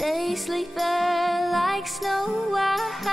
They sleep there like Snow White.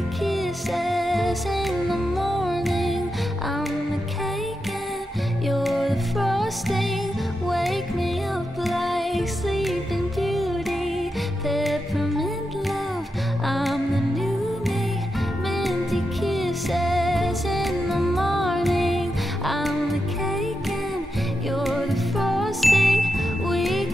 te.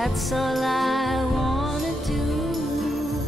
That's all I wanna do.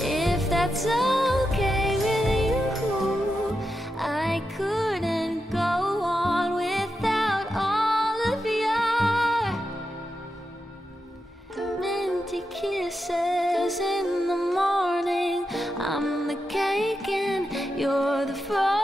If that's okay with you, I couldn't go on without all of your minty kisses in the morning. I'm the cake and you're the frost.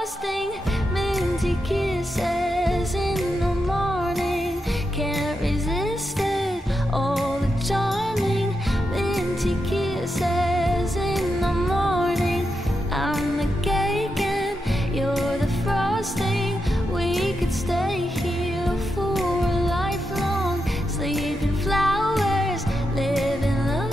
stay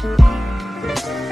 Thank you.